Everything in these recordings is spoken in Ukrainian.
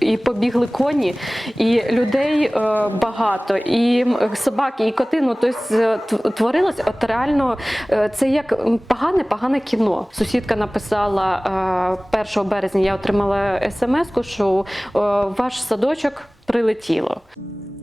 і побігли коні, і людей е, багато, і м, собаки, і коти. Ну тобто е, тв- творилось от реально е, це як м, погане, погане кіно. Сусідка написала е, 1 березня. Я отримала смс, що е, ваш садочок прилетіло.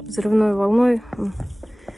взрывной волной м,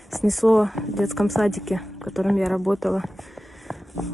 снесло в детском садике, в котором я работала,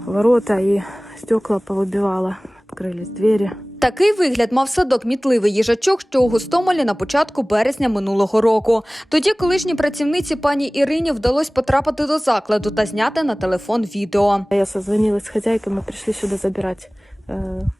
ворота и стекла повыбивало. Открылись двери. Такий вигляд мав садок мітливий їжачок, що у Гостомелі на початку березня минулого року. Тоді колишній працівниці пані Ірині вдалося потрапити до закладу та зняти на телефон відео. Я созвонилась с хозяйкой, мы пришли сюда забирать э,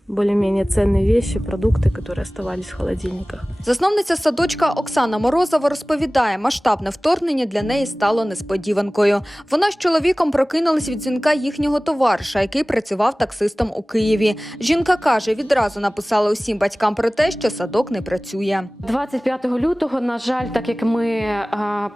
более-менее ценные вещи, продукты, которые оставались в холодильниках. Засновниця садочка Оксана Морозова розповідає, масштабне вторгнення для неї стало несподіванкою. Вона з чоловіком прокинулась від дзвінка їхнього товариша, який працював таксистом у Києві. Жінка каже, відразу написала усім батькам про те, що садок не працює. 25 лютого, на жаль, так як ми е,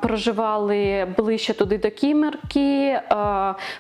проживали ближче туди до Кімерки, е,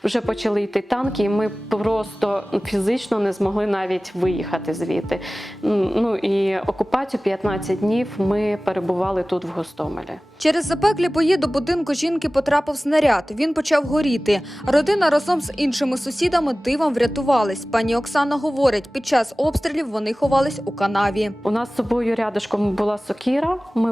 вже почали йти танки, і ми просто фізично не змогли навіть виїхати звідти. Ну і окупацію 15 днів ми перебували тут в Гостомелі. Через запеклі бої до будинку жінки потрапив снаряд. Він почав горіти. Родина разом з іншими сусідами дивом врятувались. Пані Оксана говорить, під час обстрілів вони ховались у канаві. У нас з собою рядышком була сокіра. Ми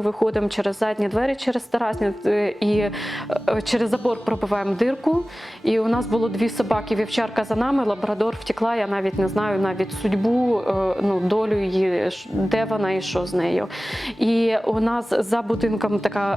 виходимо через задні двері, через терасні е, і е, через забор пробиваємо дирку. І у нас було дві собаки. Вівчарка за нами, лабрадор втекла. Я навіть не знаю навіть судьбу, е, ну долю її, де вона і що з нею. І у нас за будинком така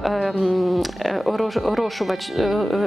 орошувач е,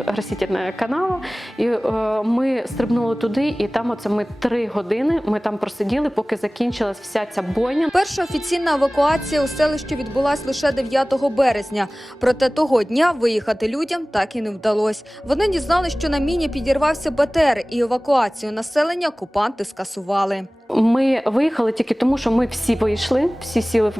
е. І е, ми стрибнули туди, і там оце ми три години. Ми там просиділи, поки закінчилась вся ця бойня. Перша офіційна евакуація у селищі відбулась лише 9 березня. Проте того дня виїхати людям так і не вдалось. Вони дізнали, що на міні підірвався БТР, і евакуацію населення окупанти скасували. Ми виїхали тільки тому, що ми всі вийшли, всі сіли в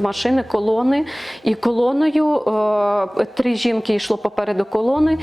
машини, колони. І колоною е, три жінки йшло попереду колони. Е,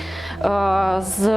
з,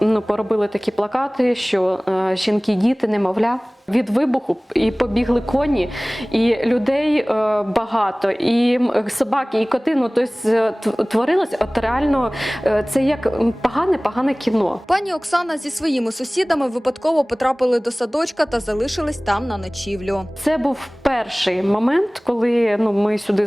ну, поробили такі плакати, що е, жінки, діти, немовля. Від вибуху і побігли коні, і людей е, багато, і собаки, і коти. Ну тобто творилось от реально е, це як погане, погане кіно. Пані Оксана зі своїми сусідами випадково потрапили до садочка та залишились там на ночівлю. Це був перший момент, коли ну ми сюди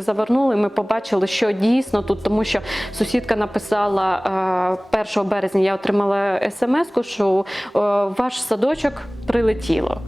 завернули. Ми побачили, що дійсно тут, тому що сусідка написала е, 1 березня. Я отримала смс, що е, ваш садочок прилетіло.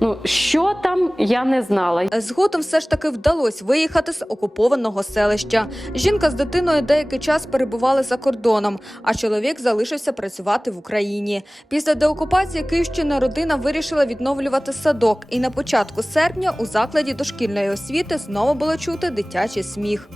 Ну що там, я не знала. Згодом все ж таки вдалося виїхати з окупованого селища. Жінка з дитиною деякий час перебували за кордоном, а чоловік залишився працювати в Україні. Після деокупації Київщини родина вирішила відновлювати садок, і на початку серпня у закладі дошкільної освіти знову було чути дитячий сміх.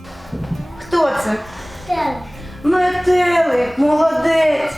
Хто це? Метелик, молодець.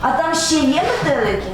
А там ще є метелики?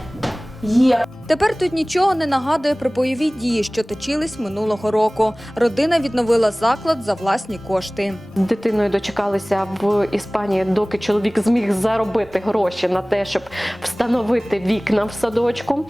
Є. Тепер тут нічого не нагадує про бойові дії, що точились минулого року. Родина відновила заклад за власні кошти. З дитиною дочекалися в Іспанії, доки чоловік зміг заробити гроші на те, щоб встановити вікна в садочку.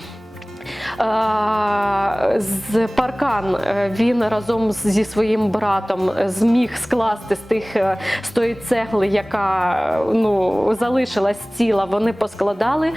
Е, З паркан е, він разом зі своїм братом зміг скласти з тих е, з тої цегли, яка е, ну залишилась ціла. Вони поскладали.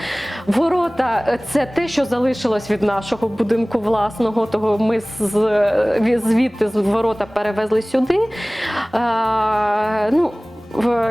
Ворота е, це те, що залишилось від нашого будинку власного. Того ми з звідти з ворота перевезли сюди. Е, ну,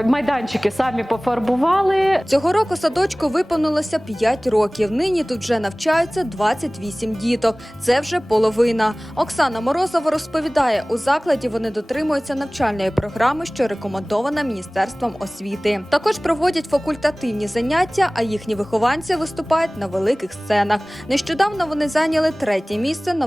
майданчики самі пофарбували. Цього року садочку виповнилося 5 років. Нині тут вже навчаються 28 діток. Це вже половина. Оксана Морозова розповідає, у закладі вони дотримуються навчальної програми, що рекомендована міністерством освіти. Також проводять факультативні заняття, а їхні вихованці виступають на великих сценах. Нещодавно вони зайняли третє місце на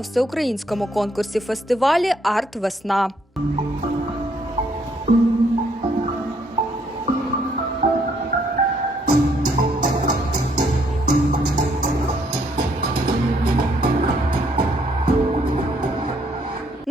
всеукраїнському конкурсі фестивалі Арт Весна.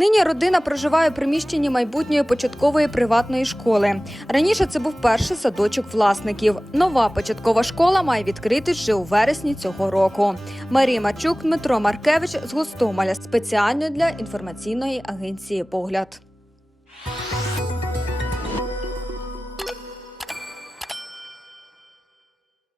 Нині родина проживає у приміщенні майбутньої початкової приватної школи. Раніше це був перший садочок власників. Нова початкова школа має відкритись вже у вересні цього року. Марія Марчук, Дмитро Маркевич з Гостомеля спеціально для інформаційної агенції Погляд.